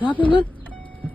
Ne yapıyorsun lan?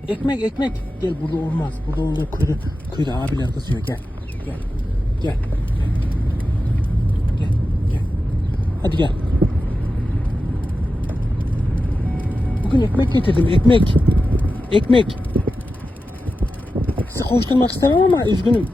Ekmek ekmek. Gel burada olmaz. Burada olur kuyru. Kuyru abiler kızıyor gel. Gel. Gel. Gel. Gel. Hadi gel. Bugün ekmek getirdim ekmek. Ekmek. Sizi koşturmak istemem ama üzgünüm.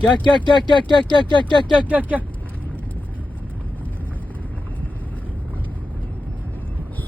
Gel gel gel gel gel gel gel gel gel gel gel.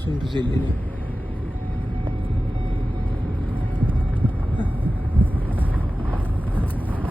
Sun güzelliğini.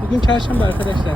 Bugün çarşamba arkadaşlar.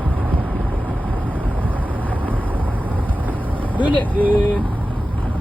Böyle e,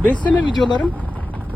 besleme videolarım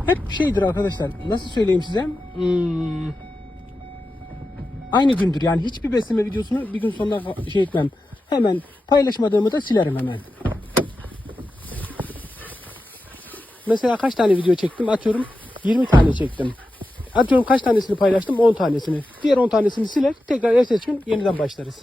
hep şeydir arkadaşlar. Nasıl söyleyeyim size? Hmm, aynı gündür. Yani hiçbir besleme videosunu bir gün sonra şey etmem. Hemen paylaşmadığımı da silerim hemen. Mesela kaç tane video çektim? Atıyorum 20 tane çektim. Atıyorum kaç tanesini paylaştım? 10 tanesini. Diğer 10 tanesini siler. Tekrar ertesi gün yeniden başlarız.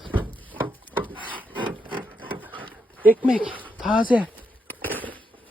Ekmek. Taze.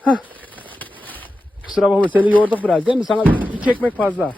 Hah. Kusura bakma seni yorduk biraz değil mi? Sana iki ekmek fazla.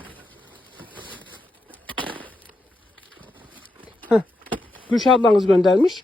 Gülşah ablanız göndermiş.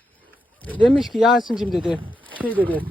Demiş ki Yasin'cim dedi. Şey dedi.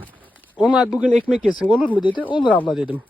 Onlar bugün ekmek yesin olur mu dedi. Olur abla dedim.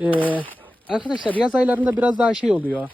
Ee, arkadaşlar yaz aylarında biraz daha şey oluyor.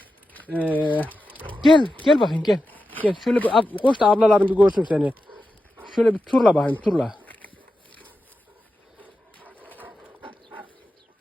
Ee, gel gel bakayım gel. Gel şöyle bir koş da ablaların bir görsün seni. Şöyle bir turla bakayım turla.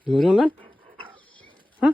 Görüyorsun lan? Hı?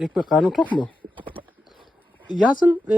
Ekmek karnın tok mu? Yazın e,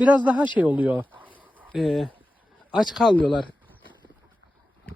biraz daha şey oluyor. E, aç kalmıyorlar.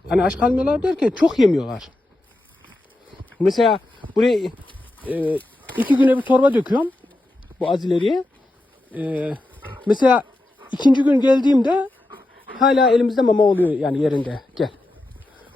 Hani aç kalmıyorlar derken çok yemiyorlar. Mesela buraya e, iki güne bir torba döküyorum. Bu az ileriye. E, mesela ikinci gün geldiğimde hala elimizde mama oluyor yani yerinde. Gel.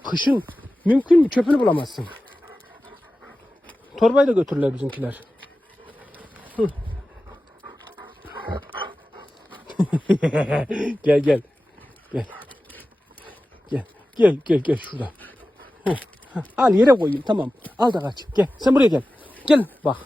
Kışın mümkün mü çöpünü bulamazsın. Torbayı da götürürler bizimkiler. Hı. gel gel. Gel. Gel. Gel gel gel şurada. Heh, heh. Al yere koyayım tamam. Al da kaç. Gel sen buraya gel. Gel bak.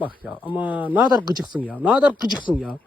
Bak ya ama ne kadar gıcıksın ya. Ne kadar gıcıksın ya.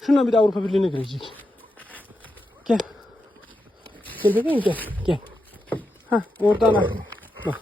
Şuna bir de Avrupa Birliği'ne girecek. Gel. Gel bebeğim gel. Gel. Ha oradan al. Bak.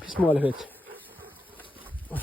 Pis muhalefet. Hı.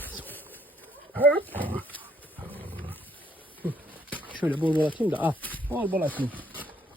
Şöyle bol bol atayım da al. Bol bol atayım.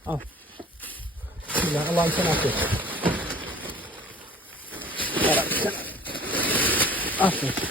Al. Bismillah Allah'ım sen affet. Allah'ım sen affet.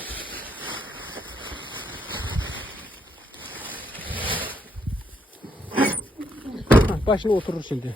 Başına oturur şimdi.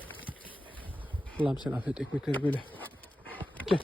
Allah'ım sen affet ekmekleri böyle. Gel,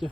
gel.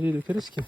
Nereye dökeriz ki?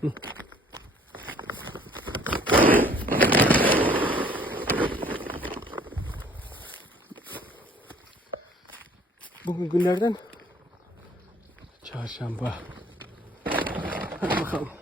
Hı. Bugün günlerden çarşamba. Hadi bakalım.